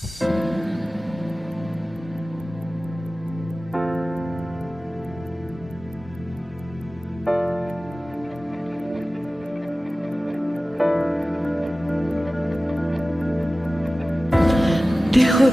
Тихо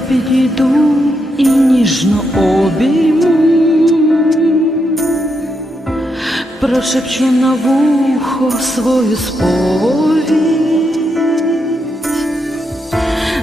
підійду і ніжно обійму, прошепчу на вухо свою сповідь.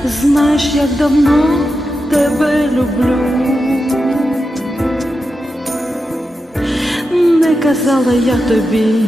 Знаєш, як давно тебе люблю. Не казала я тобі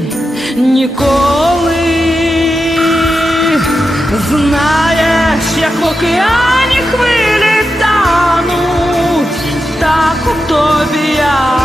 ніколи. Знаєш, як в океані хвилі тануть, так у тобі я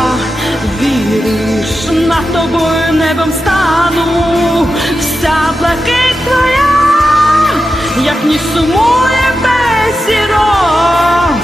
віриш, над тобою небом стану, як ніж сумує без зірок,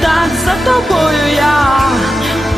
так за тобою я.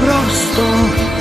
Просто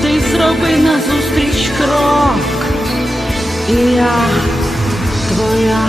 ти зроби назустріч крок, і я твоя.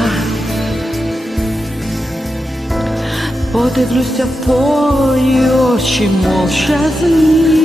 Подивлюся в твої очі мовчазні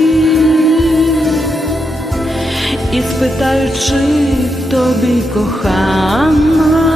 і спитаю, чи тобі кохана,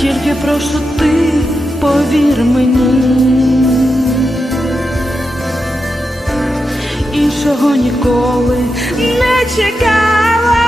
тільки прошу ти повір мені, іншого ніколи не чекала.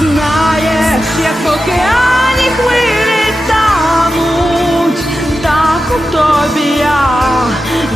Знаєш, як в океані хвилі тануть, так у тобі я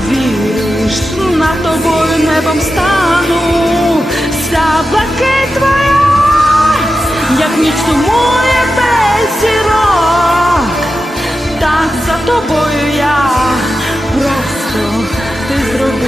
віриш, над тобою небом стану, вся блакить твоя, як ніч сумує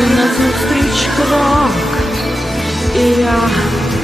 назустріч крок, і я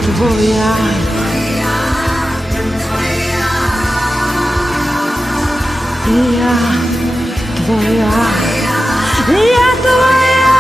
твоя. Я твоя, я твоя.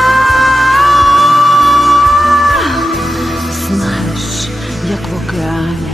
Знаєш, як в океані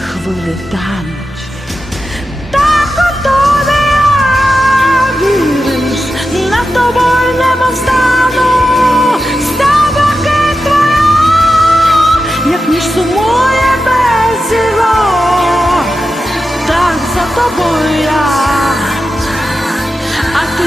хвилі тануть.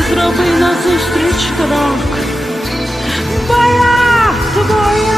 зроби на зустріч крок, бо я твоя.